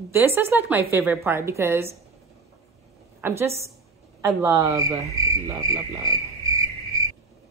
This is like my favorite part because I'm just, I love, love, love, love.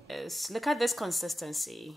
Yes, look at this consistency.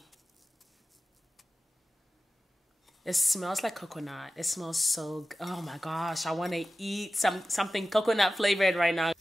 It smells like coconut. It smells so, oh my gosh, I want to eat some something coconut flavored right now.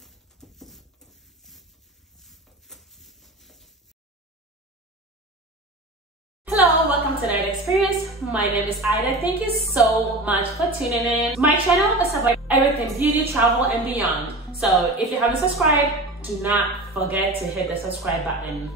Hello, welcome to Ida Experience. My name is Ida. Thank you so much for tuning in. My channel is about everything beauty, travel, and beyond. So if you haven't subscribed, do not forget to hit the subscribe button.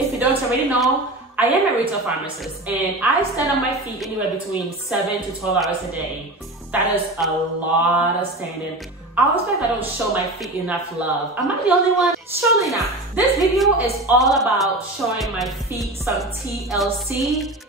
If you don't already know, I am a retail pharmacist and I stand on my feet anywhere between 7 to 12 hours a day. That is a lot of standing. I always feel like I don't show my feet enough love. Am I the only one? Surely not. This video is all about showing my feet some TLC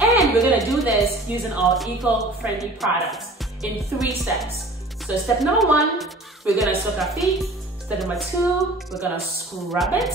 and we're gonna do this using our eco-friendly products in three steps. So step number one, we're gonna soak our feet. Step number two, we're gonna scrub it.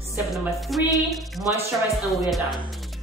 Step number three, moisturize and we're done.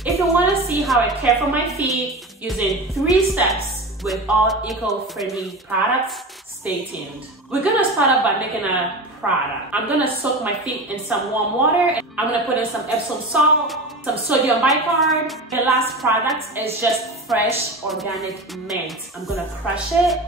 If you wanna see how I care for my feet using three steps with all eco-friendly products, stay tuned. We're gonna start off by making a product. I'm gonna soak my feet in some warm water. And I'm gonna put in some Epsom salt, some sodium bicarb. The last product is just fresh organic mint. I'm gonna crush it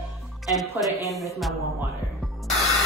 and put it in with my warm water.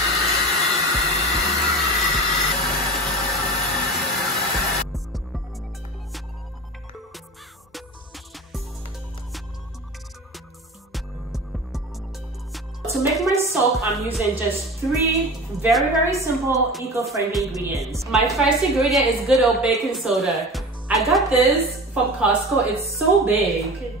To make my soap, I'm using just three very, very simple eco-friendly ingredients. My first ingredient is good old baking soda. I got this from Costco. It's so big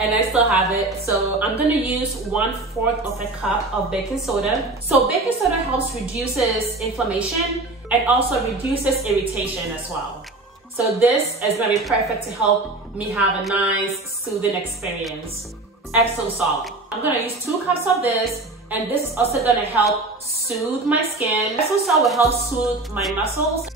and I still have it. So I'm gonna use one fourth of a cup of baking soda. So baking soda helps reduces inflammation and also reduces irritation as well. So this is gonna be perfect to help me have a nice soothing experience. Epsom salt. I'm gonna use two cups of this and this is also gonna help soothe my skin. Epsom salt will help soothe my muscles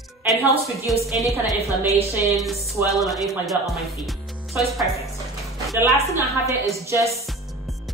and helps reduce any kind of inflammation, swelling, or anything like that on my feet. So it's perfect. The last thing I have here is just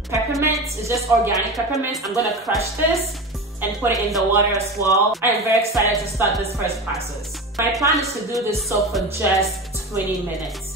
peppermint. It's just organic peppermint. I'm gonna crush this and put it in the water as well. I am very excited to start this first process. My plan is to do this soap for just 20 minutes.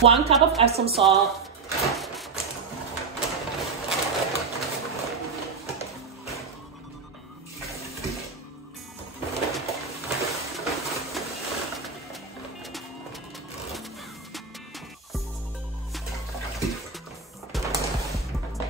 One cup of Epsom salt.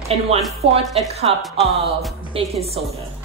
and one fourth a cup of baking soda.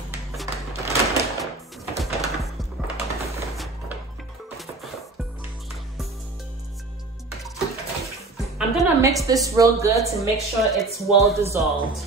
I'm gonna mix this real good to make sure it's well dissolved.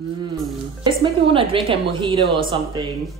Mmm. This makes me want to drink a mojito or something.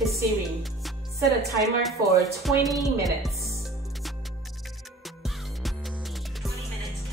Hey set a timer for 20 minutes. 20 minutes.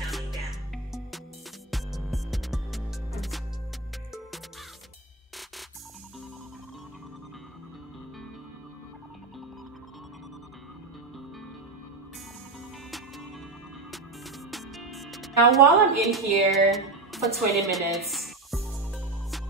Now while I'm in here for 20 minutes,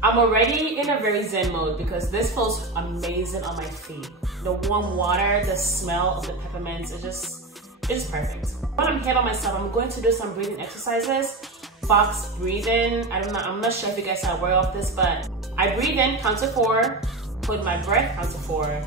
I'm already in a very zen mode because this feels amazing on my feet. The warm water, the smell of the peppermints, it just, it's perfect. When I'm here by myself, I'm going to do some breathing exercises. Box breathing, I don't know, I'm not sure if you guys are aware of this, but I breathe in, count to four, hold my breath, count to four,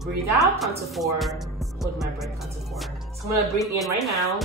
breathe out, count to four, hold my breath, count to four. So I'm gonna breathe in right now.